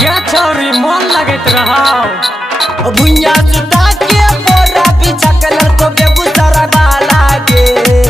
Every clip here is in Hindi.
क्या छोरी मन लगत रहा भुइया सुता के बोरा लड़को बेगूसराय वाला गे।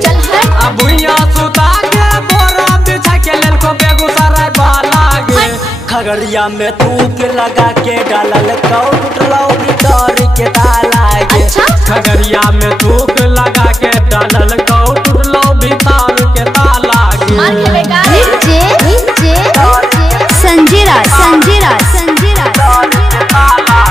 चल हट अब भुइया सुता के बोरा बिछा के लेल को बेगूसराय वाला गे। खगड़िया में तूक लगा के डालल कौ टूटलो भीतर के ताला गे। अच्छा। खगड़िया में थूक लगा के डालल कौ टूटलो भीतर के ताला मार गे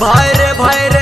भैर भैर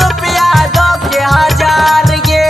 रुपया दो के हज़ार गे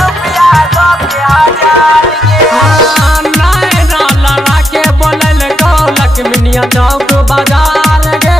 रुपया दो के हज़ार गे हाँ, नायरा लड़ा के बोलल कौ लक्ष्मीनिया चौक बाज़ार गे।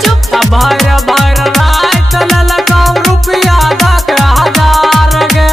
चुप। भैर भैर रात ललकौ रुपया दक हज़ार गे।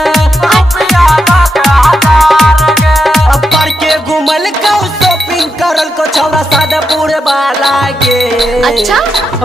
रुपया दक हज़ार गे। अपर के कौ को छौड़ा सादपुर वाला के। अच्छा।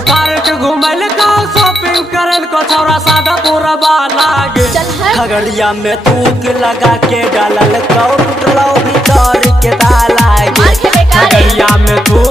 पार्क घूमल का शॉपिंग करल को छौरा सादा वाला हट खगड़िया में तूक लगा के डालल कौ टूटलो भीतर के ताला के खगड़िया में थूक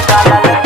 लगा के डालल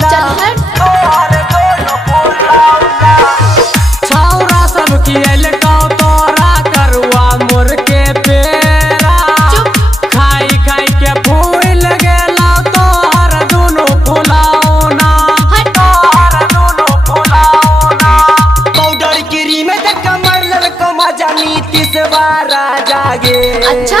अच्छा?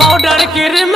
पाउडर क्रीम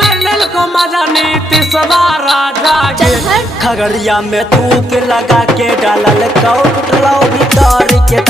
मेल को मज़ा नीति सवारा खगड़िया में तूक लगा के डालल कौट भीतर के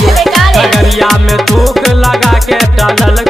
के बेकार खगड़िया में तू के लगा के डालल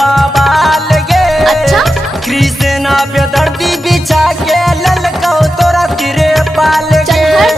बाबा लगे। अच्छा? कृष्णा बेदर्दी बिछा के ललकौ तोरा तिरे पाल चल गे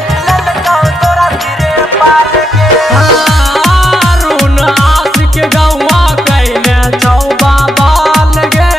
तोरा तिरे पाल गे हारून आशिक गौवा कैले छौ बाबा लगे।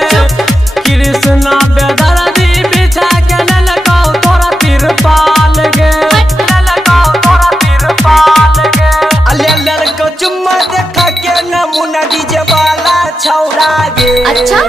कृष्णा बेदर्दी बिछा के ललकौ तोरा तिरपाल गे ललकौ तोरा तिरपाल गे अले ललकौ चुम्मा देखा के नमूना डीजे वाला छौरा गे अच्छा?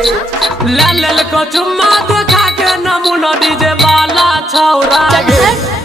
लाल लाल को चुम्मा देखा के नमूना डीजे वाला छौरा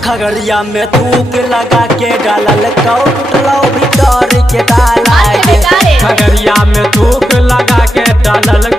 खगड़िया में तूक लगा के डालल कौटलो के डाला खगड़िया में तूक लगा के डालल